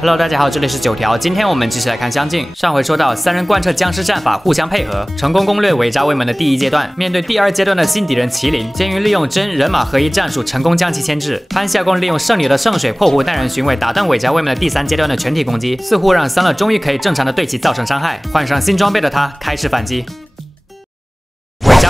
Hello，大家好，这里是九条。今天我们继续来看相近。上回说到，三人贯彻僵尸战法，互相配合，成功攻略伪扎卫门的第一阶段。面对第二阶段的新敌人麒麟，监狱利用真人马合一战术，成功将其牵制。潘夏公利用圣女的圣水破湖耐人寻味，打断伪扎卫门的第三阶段的全体攻击，似乎让三乐终于可以正常的对其造成伤害。换上新装备的他，开始反击。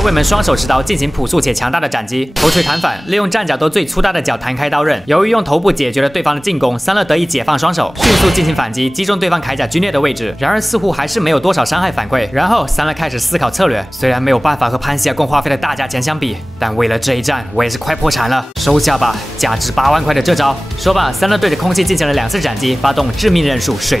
卫门双手持刀进行朴素且强大的斩击，头锤弹反，利用战角斗最粗大的脚弹开刀刃。由于用头部解决了对方的进攻，三乐得以解放双手，迅速进行反击，击中对方铠甲龟裂的位置。然而似乎还是没有多少伤害反馈。然后三乐开始思考策略，虽然没有办法和潘西亚共花费的大价钱相比，但为了这一战，我也是快破产了。收下吧，价值八万块的这招。说罢，三乐对着空气进行了两次斩击，发动致命刃术水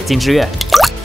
晶之月。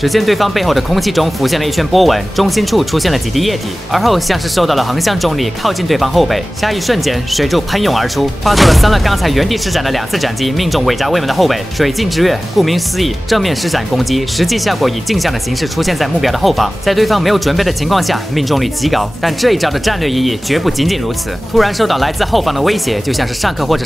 只见对方背后的空气中浮现了一圈波纹，中心处出现了几滴液体，而后像是受到了横向重力，靠近对方后背。下一瞬间，水柱喷涌而出，化作了三乐刚才原地施展的两次斩击，命中尾扎卫门的后背。水镜之月，顾名思义，正面施展攻击，实际效果以镜像的形式出现在目标的后方，在对方没有准备的情况下，命中率极高。但这一招的战略意义绝不仅仅如此。突然受到来自后方的威胁，就像是上课或者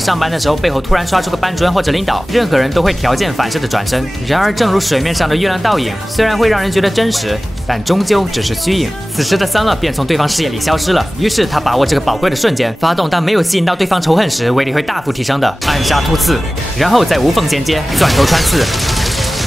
上班的时候，背后突然刷出个班主任或者领导，任何人都会条件反射的转身。然而，正如水面上的月亮倒影。虽然会让人觉得真实，但终究只是虚影。此时的三乐便从对方视野里消失了。于是他把握这个宝贵的瞬间，发动当没有吸引到对方仇恨时，威力会大幅提升的暗杀突刺，然后再无缝衔接钻头穿刺。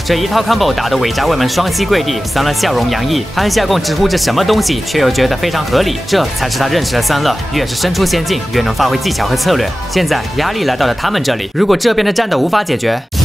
这一套 combo 打得伪扎卫门双膝跪地，三乐笑容洋溢。潘夏贡直呼这什么东西，却又觉得非常合理。这才是他认识的三乐，越是身处险境，越能发挥技巧和策略。现在压力来到了他们这里，如果这边的战斗无法解决。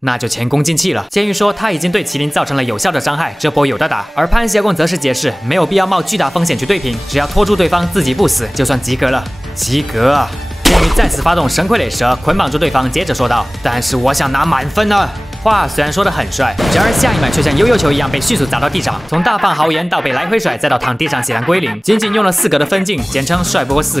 那就前功尽弃了。监狱说他已经对麒麟造成了有效的伤害，这波有的打。而潘邪公则是解释，没有必要冒巨大风险去对拼，只要拖住对方，自己不死就算及格了。及格啊！监狱再次发动神傀儡蛇捆绑住对方，接着说道：“但是我想拿满分呢。”话虽然说的很帅，然而下一秒却像悠悠球一样被迅速砸到地上，从大放豪言到被来回甩，再到躺地上血量归零，仅仅用了四格的分镜，简称帅不过四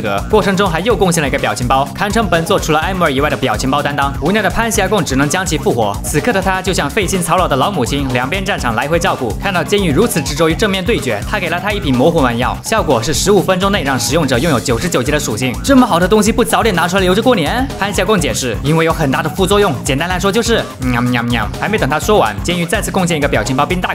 格。过程中还又贡献了一个表情包，堪称本作除了艾摩尔以外的表情包担当。无奈的潘西亚贡只能将其复活。此刻的他就像费心操劳的老母亲，两边战场来回照顾。看到监狱如此执着于正面对决，他给了他一瓶魔魂丸药，效果是十五分钟内让使用者拥有九十九级的属性。这么好的东西不早点拿出来留着过年？潘西亚贡解释，因为有很大的副作用，简单来说就是喵喵喵。还没等他说。完，监狱再次贡献一个表情包，并大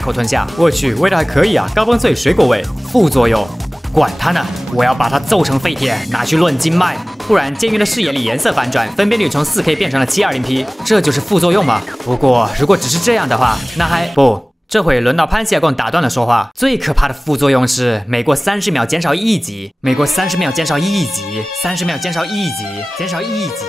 口吞下。我去，味道还可以啊，高风脆水果味。副作用，管他呢，我要把它揍成废铁，拿去论斤卖。突然，监狱的视野里颜色反转，分辨率从四 K 变成了七二零 P，这就是副作用吗？不过，如果只是这样的话，那还不。这回轮到潘西亚贡打断了说话。最可怕的副作用是每过三十秒减少一级，每过三十秒减少一级，三十秒减少一级，减少一级，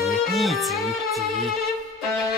一级。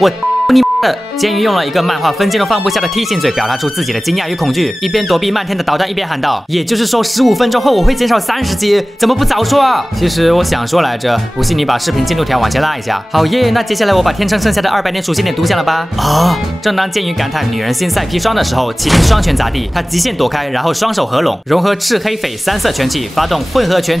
我。你妈的！监狱用了一个漫画分镜都放不下的梯形嘴，表达出自己的惊讶与恐惧，一边躲避漫天的导弹，一边喊道：“也就是说，十五分钟后我会减少三十级，怎么不早说啊？”其实我想说来着，不信你把视频进度条往前拉一下。好耶，那接下来我把天秤剩下的二百点属性点读下了吧。啊！正当监狱感叹女人心赛砒霜的时候，麒麟双拳砸地，他极限躲开，然后双手合拢，融合赤黑绯三色拳气，发动混合拳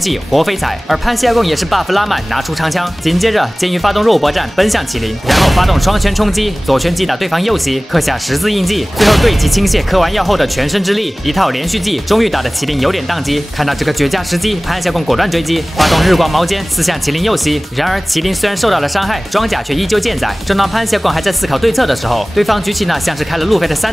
气活飞彩。而潘西亚贡也是 buff 拉满，拿出长枪，紧接着监狱发动肉搏战，奔向麒麟，然后发动双双拳冲击。左拳击打对方右膝，刻下十字印记，最后对其倾泻刻完药后的全身之力，一套连续技，终于打得麒麟有点宕机。看到这个绝佳时机，潘小公果断追击，发动日光矛尖刺向麒麟右膝。然而麒麟虽然受到了伤害，装甲却依旧健在。正当潘小公还在思考对策的时候，对方举起那像是开了路飞的三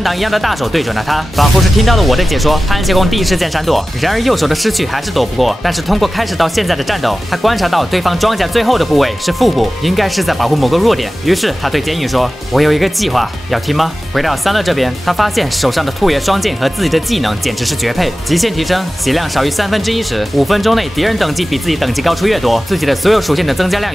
档一样的大手对准了他，仿佛是听到了我的解说。潘小公第一时间闪躲，然而右手的失去还是躲不过。但是通过开始到现在的战斗，他观察到对方装甲最后的部位是腹部，应该是在保护某个弱点。于是他对监狱说：“我有一个计划。”要听吗？回到三乐这边，他发现手上的兔爷双剑和自己的技能简直是绝配。极限提升，血量少于三分之一时，五分钟内敌人等级比自己等级高出越多，自己的所有属性的增加量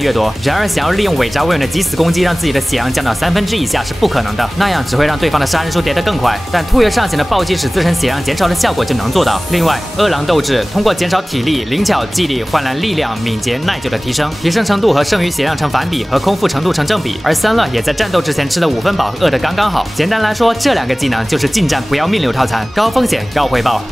越多。然而，想要利用伪扎威远的急死攻击让自己的血量降到三分之以下是不可能的，那样只会让对方的杀人数叠得更快。但兔爷上弦的暴击使自身血量减少的效果就能做到。另外，饿狼斗志通过减少体力、灵巧、记忆力换来力量、敏捷、耐久的提升，提升程度和剩余血量成反比，和空腹程度成正比。而三乐也在战斗之前吃了五分饱。饿得刚刚好。简单来说，这两个技能就是近战不要命流套餐，高风险高回报。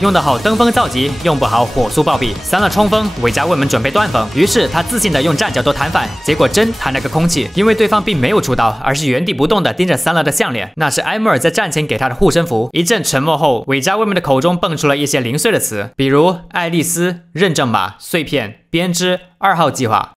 用得好登峰造极，用不好火速暴毙。三了冲锋，韦家卫门准备断锋。于是他自信的用战角都弹反，结果真弹了个空气，因为对方并没有出刀，而是原地不动的盯着三乐的项链，那是埃莫尔在战前给他的护身符。一阵沉默后，韦家卫门的口中蹦出了一些零碎的词，比如爱丽丝认证码碎片编织二号计划。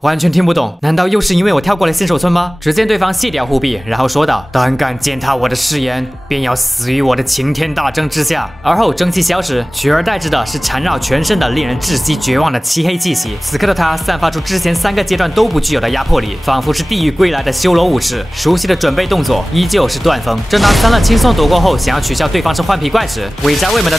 完全听不懂，难道又是因为我跳过了新手村吗？只见对方卸掉护臂，然后说道：“胆敢践踏我的誓言，便要死于我的擎天大阵之下。”而后蒸汽消失，取而代之的是缠绕全身的令人窒息绝望的漆黑气息。此刻的他散发出之前三个阶段都不具有的压迫力，仿佛是地狱归来的修罗武士。熟悉的准备动作依旧是断风。正当三乐轻松躲过后，想要取笑对方是换皮怪时，韦家卫门的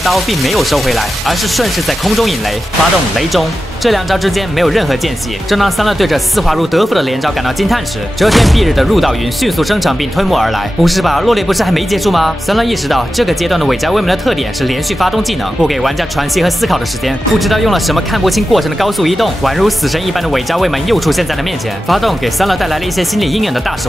刀并没有收回来，而是顺势在空中引雷，发动雷中。这两招之间没有任何间隙。正当三乐对着丝滑如德芙的连招感到惊叹时，遮天蔽日的入道云迅速生成并吞没而来。不是吧，落雷不是还没结束吗？三乐意识到这个阶段的韦家卫门的特点是连续发动技能，不给玩家喘息和思考的时间。不知道用了什么看不清过程的高速移动，宛如死神一般的韦家卫门又出现在了面前。发动给三乐带来了一些心理阴影的大实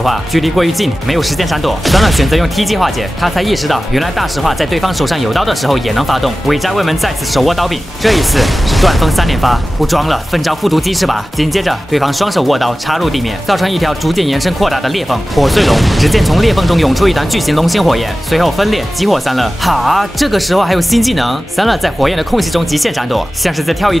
话，距离过于近，没有时间闪躲。三乐选择用踢击化解，他才意识到原来大实话在对方手上有刀的时候也能发动。韦家卫门再次手握刀柄，这一次是断风三连发，不装了，奋招。复读机是吧？紧接着，对方双手握刀插入地面，造成一条逐渐延伸扩大的裂缝。火碎龙，只见从裂缝中涌出一团巨型龙形火焰，随后分裂激活三乐。哈，这个时候还有新技能？三乐在火焰的空隙中极限闪躲，像是在跳一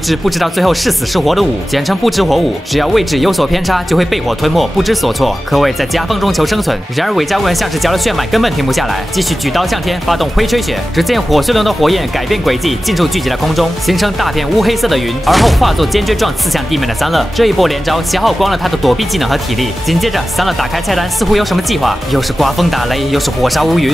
支不知道最后是死是活的舞，简称不知火舞。只要位置有所偏差，就会被火吞没，不知所措，可谓在夹缝中求生存。然而韦家文像是嚼了炫迈，根本停不下来，继续举刀向天，发动挥吹雪。只见火碎龙的火焰改变轨迹，尽数聚集在空中，形成大片乌黑色的云，而后化 作尖锥状刺。向地面的三乐，这一波连招消耗光了他的躲避技能和体力。紧接着，三乐打开菜单，似乎有什么计划，又是刮风打雷，又是火烧乌云。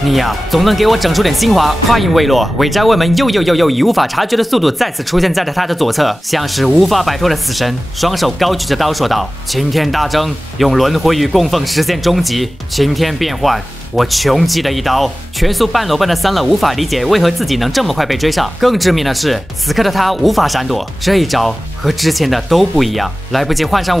你呀，总能给我整出点新花。话音未落，尾斋卫门又又又又以无法察觉的速度再次出现在了他的左侧，像是无法摆脱的死神，双手高举着刀说道：“擎天大征，用轮回与供奉实现终极，擎天变幻。”我穷极了一刀，全速半裸奔的三乐无法理解为何自己能这么快被追上。更致命的是，此刻的他无法闪躲，这一招和之前的都不一样。来不及换上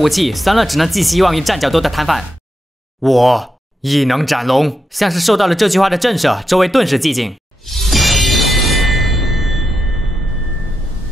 武器，三乐只能寄希望于站角多的摊贩。我异能斩龙，像是受到了这句话的震慑，周围顿时寂静。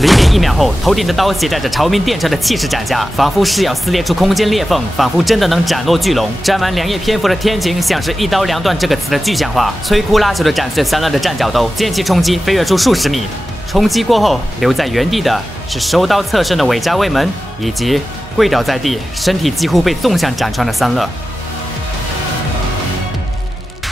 零点一秒后，头顶的刀携带着朝鸣电车的气势斩下，仿佛是要撕裂出空间裂缝，仿佛真的能斩落巨龙。沾满两页篇幅的天晴，像是一刀两断这个词的具象化，摧枯拉朽的斩碎三乐的战角斗，剑气冲击飞跃出数十米。冲击过后，留在原地的是收刀侧身的韦家卫门，以及跪倒在地、身体几乎被纵向斩穿的三乐。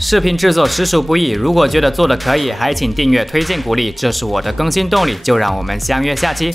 视频制作实属不易，如果觉得做的可以，还请订阅、推荐、鼓励，这是我的更新动力。就让我们相约下期。